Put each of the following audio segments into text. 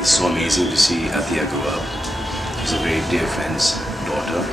It's so amazing to see Athiya grow up. She's a very dear friend's daughter,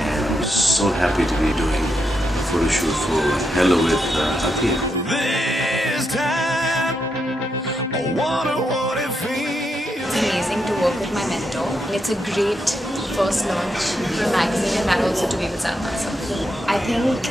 and I'm so happy to be doing a photo shoot for Hello with uh, Athiya. This time, I wonder what it feels. It's amazing to work with my mentor. It's a great first launch for a magazine and that also to be with Salman sir. I think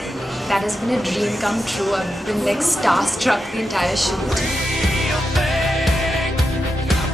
that has been a dream come true. I've been like starstruck the entire shoot. Real.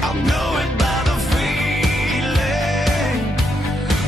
I know it by the feeling.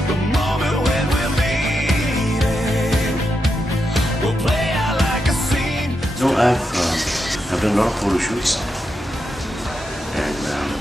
The moment when we're meeting, we'll play out like a scene. No, I've uh, I've done a lot of photo shoots, and um,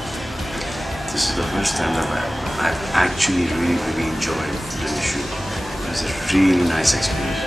this is the first time that I, I've actually really really enjoyed doing a shoot. It was a really nice experience.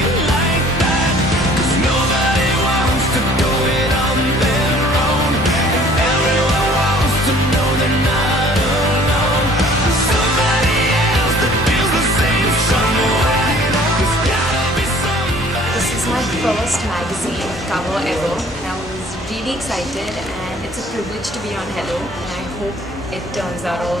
Cover ever and I was really excited and it's a privilege to be on Hello and I hope it turns out all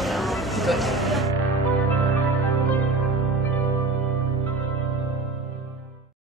good.